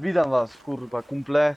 Witam was, kurwa, kumple.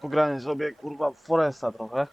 Pogranie sobie, kurwa, Foresta trochę.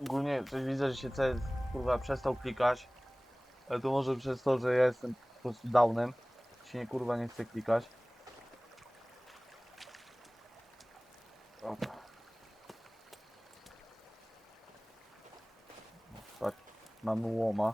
Ogólnie coś widzę, że się CS, kurwa, przestał klikać. Ale to może przez to, że ja jestem po prostu downem. Się nie, kurwa, nie chce klikać. Dobra. Tak, mamy łoma.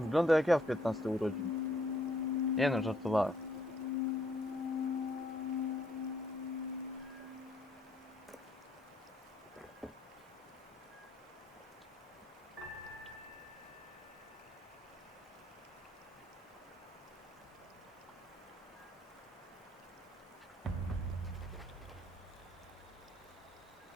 Wygląda jak ja w 15 urodzin. Nie no, żartowałem.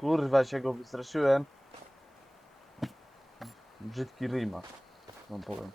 Kurwa się go wystraszyłem. Brzydki ryj ma. Wam powiem.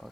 Tak.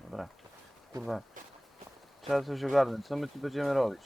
Dobra. Kurwa. Trzeba coś ogarnąć. Co my tu będziemy robić?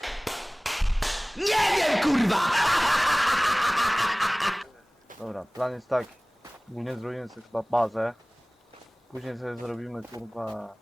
Dobra, plan jest taki. Ogólnie zrobimy sobie chyba bazę. Później sobie zrobimy kurwa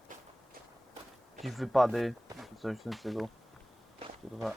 jakieś wypady czy coś w tym stylu. Kurwa.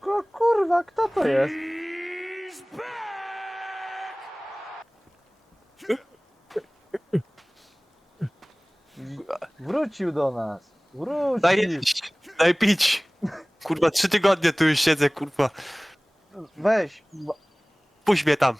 Ko, kurwa, kto to jest? Wrócił do nas. Wrócił. Daj jeść, daj pić. Kurwa, trzy tygodnie tu już siedzę, kurwa. Weź. Puść mnie tam.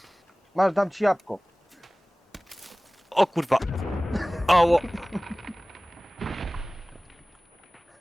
Masz, dam ci jabłko. O kurwa. Ało.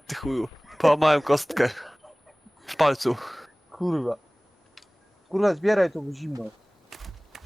Ty chuju. Połamałem kostkę. W palcu. Kurwa. Kurwa, zbieraj to, bo zimno.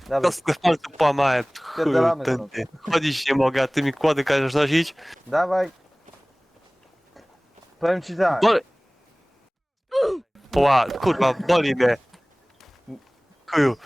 Dawaj. Kostkę w palcu połamałem. Chuju, Pierdalamy ten, stąd. Chodzić nie mogę, a ty mi kłody każesz nosić. Dawaj. Powiem ci tak. Boli. Ła, kurwa, boli mnie. Chuju,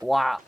Ła.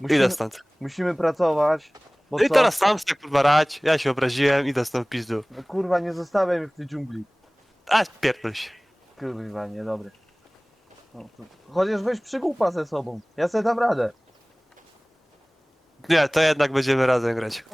Musimy, idę stąd. musimy pracować. Bo No i co? teraz sam chcę kurwa rać, ja się obraziłem, idę stąd w pizdu. No, kurwa, nie zostawiaj mnie w tej dżungli. A, pierdol się. Kurwa, niedobry. No, to... Chociaż weź przygłupa ze sobą. Ja sobie dam radę. Nie, to jednak będziemy razem grać.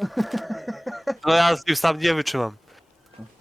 No ja z nim sam nie wytrzymam.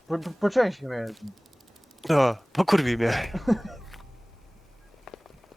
Po, po, poczęście mnie. No, pokurwi mnie.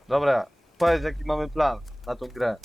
Dobra, powiedz jaki mamy plan na tą grę.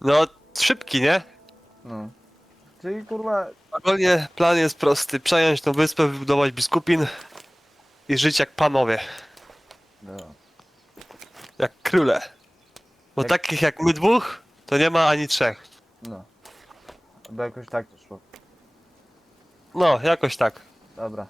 No, szybki, nie? No. Czyli kurwa, Ogólnie plan jest prosty. Przejąć tą wyspę, wybudować biskupin i żyć jak panowie, no. jak króle. Bo Jak- takich jak my dwóch, to nie ma ani trzech. no. Bo jakoś tak to szło. No, jakoś tak. Dobra.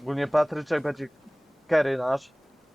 Ogólnie Patryczek będzie Kerry nasz,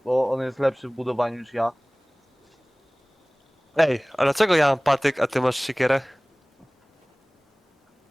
bo on jest lepszy w budowaniu niż ja. Ej, a dlaczego ja mam patyk, a ty masz siekierę?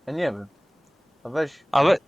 Ja nie wiem. A weź, A, we,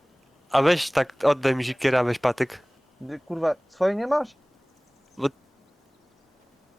a weź tak, oddaj mi siekierę, a weź patyk. ty, kurwa, swoje nie masz?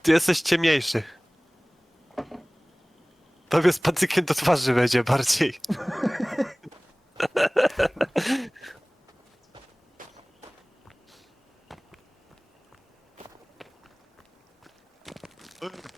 Ty jesteś ciemniejszy. Tobie z patykiem do twarzy będzie bardziej.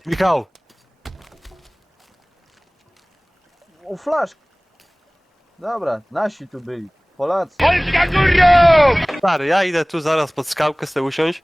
Michał, O, flaszk! Dobra, nasi tu byli. Polacy. stary, ja idę tu zaraz pod skałkę sobie usiąść.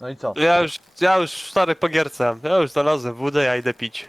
No i co? Ja już, ja już stary po gierce mam. Ja już znalazłem wódę, ja idę pić.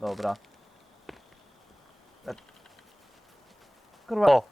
Dobra. E- Kurwa. O,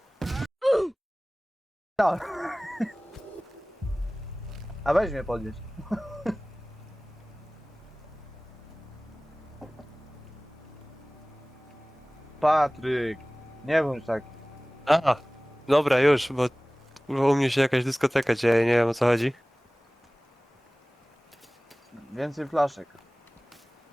Tak. A weź mnie podnieść. Patryk. Nie bądź tak. a, dobra już, bo kurwa, u mnie się jakaś dyskoteka dzieje, nie wiem o co chodzi. Więcej flaszek.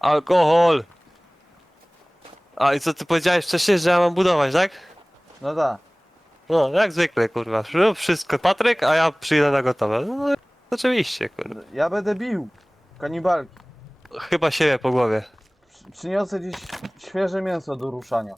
Alkohol! A i co ty powiedziałeś wcześniej, że ja mam budować, tak? No tak. No, jak zwykle, kurwa. Rób wszystko Patryk, a ja przyjdę na gotowe. No, oczywiście, kurwa. Ja będę bił. Kanibalki. Chyba siebie po głowie. Przy- Przyniosę dziś świeże mięso do ruszania.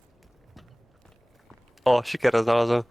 O, siekierę znalazłem.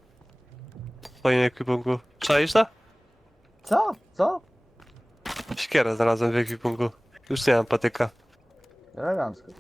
W swoim ekwipunku. Czaisz to? Co? Co? Siekierę znalazłem w ekwipunku. Już nie mam patyka. Elegancko.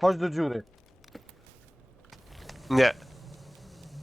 Chodź do dziury. Nie,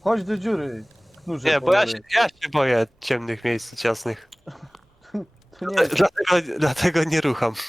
Chodź do dziury. Knurze nie, bo ja polowy. się, ja się boję ciemnych miejsc ciasnych. Nie jest. Dlatego, dlatego nie rucham.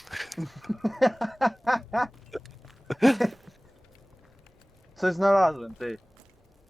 Coś znalazłem, ty.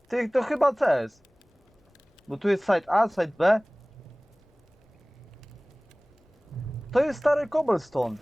Ty, to chyba CS. Bo tu jest site A, site B. To jest stary cobblestone.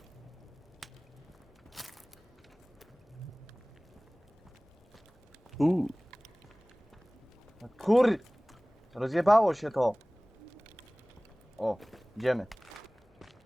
Uuu. Kur... Rozjebało się to. O, idziemy.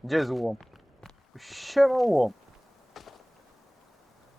Gdzie jest łom? Siema łom.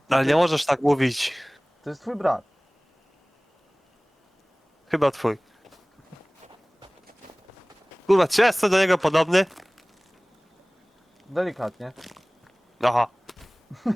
Ale nie możesz tak mówić. To jest twój brat. Chyba twój. Kurwa, czy ja jestem do niego podobny? Delikatnie. Aha.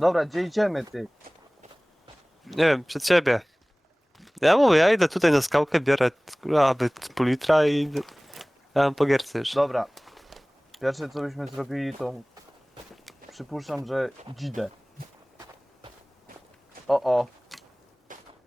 Dobra, gdzie idziemy ty? Nie wiem, przed ciebie. Ja mówię, ja idę tutaj na skałkę, biorę kurwa, aby pół litra i ja mam po gierce już. Dobra. Pierwsze co byśmy zrobili to... Przypuszczam, że dzidę. O, o.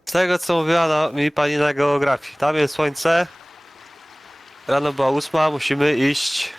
Z tego co mówiła na, mi pani na geografii, tam jest słońce. Rano była ósma, musimy iść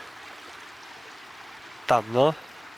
tam, no.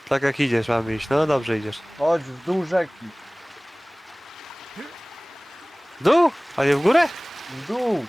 Tak jak idziesz, mamy iść, no dobrze idziesz. Chodź w dół rzeki. W dół, a nie w górę? W dół.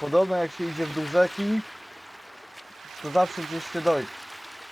Podobno jak się idzie w dół rzeki, to zawsze gdzieś się dojdzie.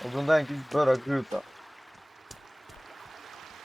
Oglądałem jakiś Bera Gryta.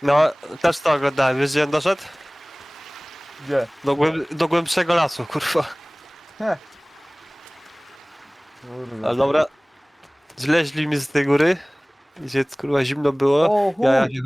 No, też to oglądałem, wiesz gdzie on doszedł? Gdzie? Do, głęb do głębszego lasu, kurwa. Heh. Kurwa. Ale dobra. Zleźli mi z tej góry, gdzie kurwa zimno było. O, Ja, ja się...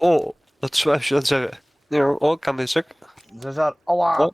O, zatrzymałem się na drzewie. Nie wiem, o, kamyczek. Zeżar... Oła! O.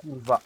Kurwa.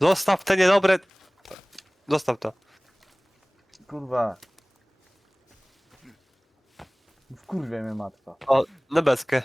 Zostaw te niedobre... Zostaw to. Kurwa. W kurwie mnie matka. O, nebeskę.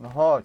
No chodź.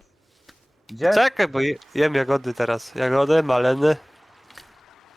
Gdzie? Czekaj, bo je, jem jagody teraz. Jagody, maleny.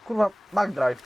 Kurwa, McDrive.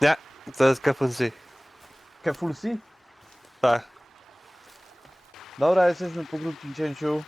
Nie, to jest kapuncy. Kefulsi? Tak. Dobra, jesteśmy po krótkim cięciu.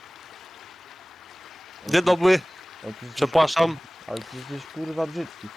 Dzień dobry, Ale ty jesteś- przepraszam. Ale ty jesteś kurwa brzydki.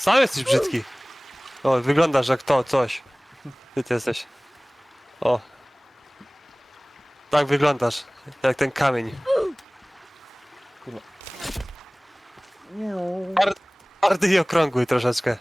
Sam jesteś brzydki. O, wyglądasz jak to, coś. Ty, ty jesteś. O. Tak wyglądasz. Jak ten kamień. Nie. Twardy i okrągły troszeczkę.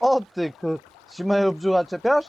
O ty kur... Ci mojego brzucha czepiasz?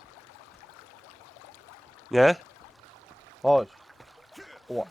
Nie? Chodź. Ła.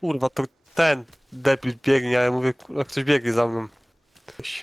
Kurwa, to ten debil biegnie, a ja mówię, kurwa, ktoś biegnie za mną.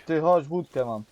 Ty chodź, wódkę mam.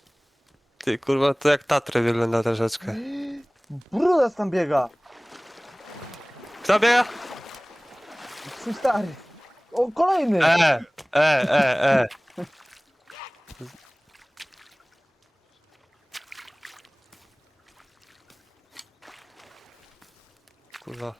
Ty, kurwa, to jak Tatrę wygląda troszeczkę. Brudas tam biega. Kto biega? Twój stary. O, kolejny. E, e, e, e. Kurwa.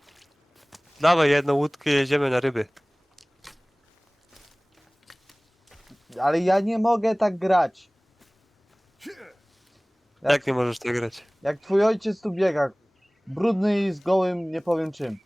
Dawaj jedną łódkę, jedziemy na ryby. Ale ja nie mogę tak grać. Jak, Jak nie możesz tak grać? jak twój ojciec tu biega. Brudny i z gołym, nie powiem czym.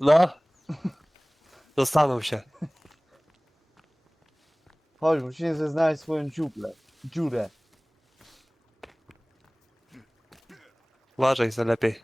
No. Zastanów się. Chodź, musimy sobie znaleźć swoją dziuplę. Dziurę. Uważaj za lepiej.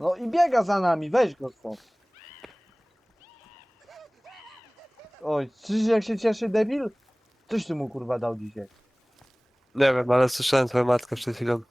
No i biega za nami, weź go stąd. Oj, czyż jak się cieszy debil? Coś ty mu kurwa dał dzisiaj. Nie wiem, ale słyszałem twoją matkę przed chwilą.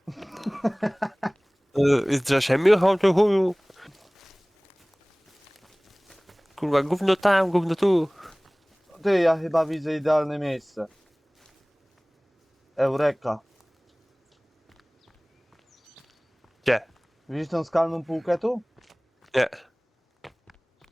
Y, I drze się, Michał, ty chuju. Kurwa, gówno tam, gówno tu. Ty, ja chyba widzę idealne miejsce. Eureka. Gdzie? Widzisz tą skalną półkę tu? Nie.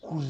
Kur...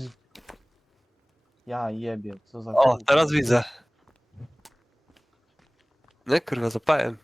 Ja jebie, co za O, teraz widzę. Nie, kurwa, zapałem.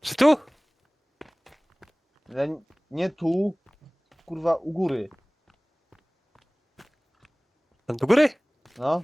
Czy tu? Ale nie tu, kurwa u góry. Tam do góry? No.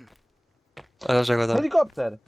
A dlaczego tam? Helikopter!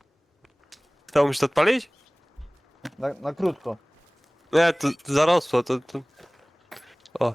To musisz to odpalić? Na, na krótko. Nie, to, to zarosło, to, to... O.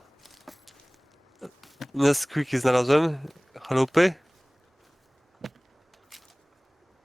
Nesquiki znalazłem. Chalupy.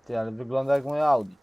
Ty, ale wygląda jak moje Audi.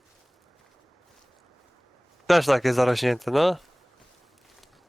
Też takie zarośnięte, no.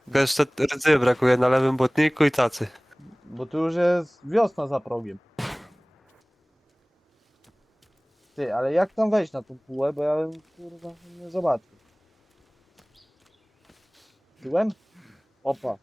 Tylko jeszcze rdzy brakuje na lewym błotniku i tacy. Bo tu już jest wiosna za progiem. Ty, ale jak tam wejść na tą półę, bo ja bym kurwa nie zobaczył. Tyłem? Opa.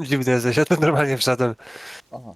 Dziwny jesteś, ja tu normalnie wszedłem. Aha.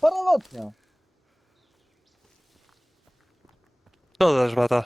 Paralotnia. Co za żmata?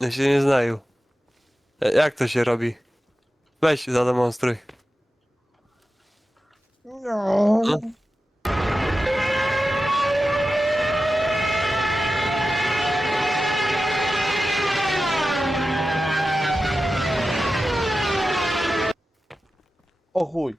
Ja się nie znają. E, Jak to się robi? Weź zademonstruj. No. O chuj.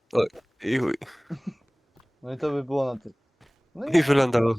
I chuj. No i to by było na tyle. No I i wylądował.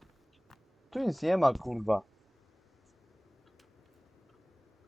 tu nic nie ma, kurwa.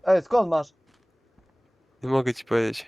Ej, skąd masz? Nie mogę ci powiedzieć.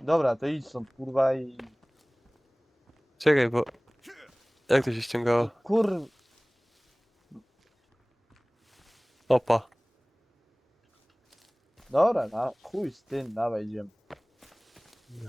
Dobra, to idź stąd, kurwa i... Czekaj, bo... Jak to się ściągało? Kur... Opa. Dobra, na chuj z tym, dawaj idziemy.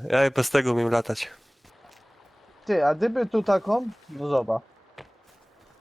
Ja i bez tego umiem latać. Ty, a gdyby tu taką? No zobacz.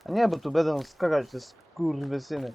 A nie, bo tu będą skakać te skurwysyny.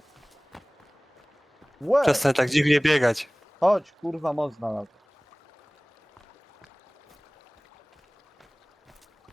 Łe! Przestań tak dziwnie biegać. Chodź, kurwa, moc na to.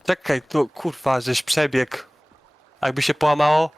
Czekaj, tu kurwa, żeś przebiegł. Jakby się połamało?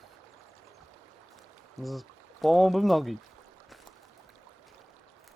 Z- Połamałbym nogi.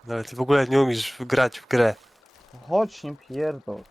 No ale ty w ogóle nie umiesz grać w grę. Chodź, nie pierdol.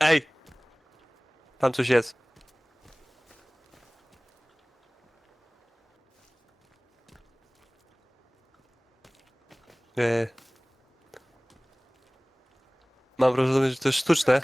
Ej! Tam coś jest. Eee. Mam wrażenie, że to jest sztuczne.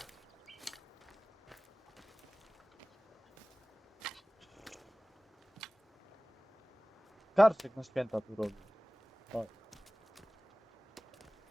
Karczek na święta tu robi.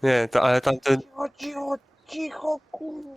Nie, to, ale tamten... Cicho, cicho, cicho, kurwa.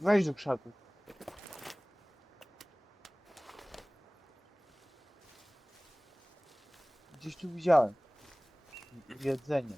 Wejdź do krzaku. Gdzieś tu widziałem. Jedzenie.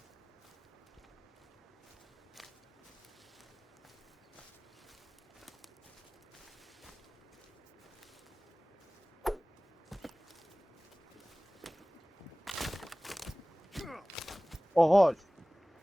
O, chodź.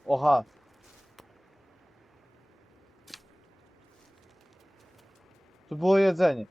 Oha. Tu było jedzenie.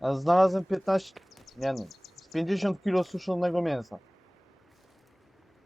A znalazłem 15... Nie no. z 50 kg suszonego mięsa.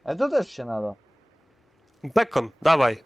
Ale to też się nada. Bekon, dawaj.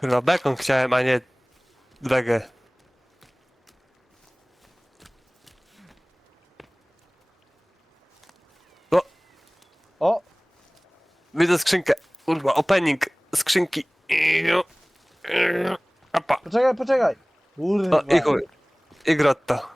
Kurwa, bekon chciałem, a nie... Wege. O! Widzę skrzynkę. Kurwa, opening skrzynki. Iu. Poczekaj, poczekaj! Kurwa. O, i chuj. I grotto.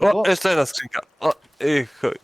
O, O. jeszcze jedna skrzynka. O, i chuj.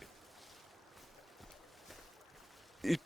I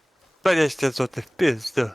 20 zł, pizdu.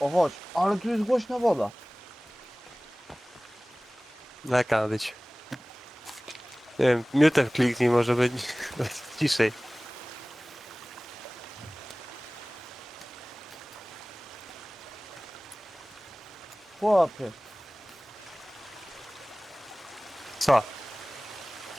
O, chodź. Ale tu jest głośna woda. Jaka ma być? Nie wiem, minutę kliknij, może być ciszej. Chłopie, Co?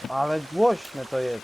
ale głośne to jest.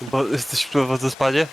Bo jesteś w wodospadzie?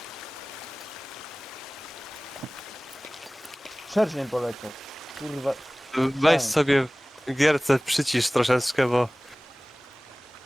Szerzej poleciał. Kurwa, Weź Tak. sobie gierce przycisz troszeczkę, bo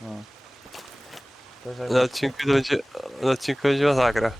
no. Też jak na odcinku będzie, na odcinku będzie masakra.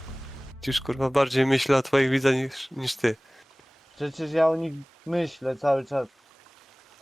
Już kurwa bardziej myślę o twoich widzach niż, niż ty. Przecież ja o nich myślę cały czas.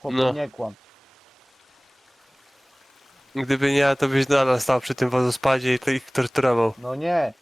Chłopie, No. nie kłam. Gdyby nie ja, to byś nadal stał przy tym wodospadzie i to ich torturował. No nie,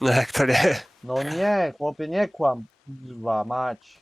No jak to nie? no nie, chłopie, nie kłam. Kurwa, mać.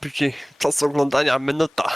Później czas oglądania minuta.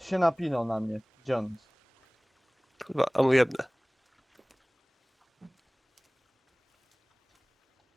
Się napinął na mnie. Jest? Kurwa, a mu jedne.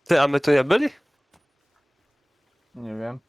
Ty, a my tu nie byli? Nie wiem.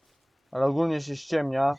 Ale ogólnie się ściemnia.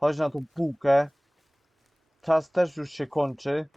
Chodź na tą półkę. Czas też już się kończy.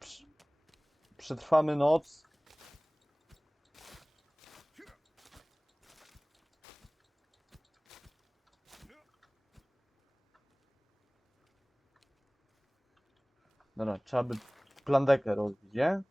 Prz- Przetrwamy noc. Dobra, trzeba by plandekę rozbić, nie?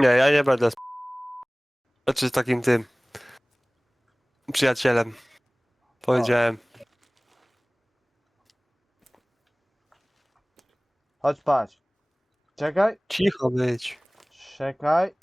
Nie, ja nie będę. sp- Znaczy takim tym. Przyjacielem. Powiedziałem. Chodź, patrz. Czekaj, Cicho być. czekaj.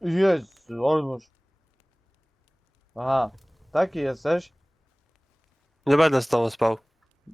Jezu, Olmusz. Aha, taki jesteś? Nie będę z tobą spał.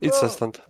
Idź se No. stąd.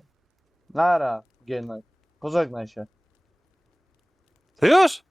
Nara, Gienek. Pożegnaj się. To już?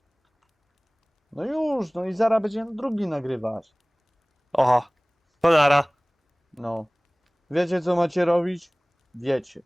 No już, no i zaraz będziemy drugi nagrywać. Oha. To nara. No. Wiecie co macie robić? Wiecie.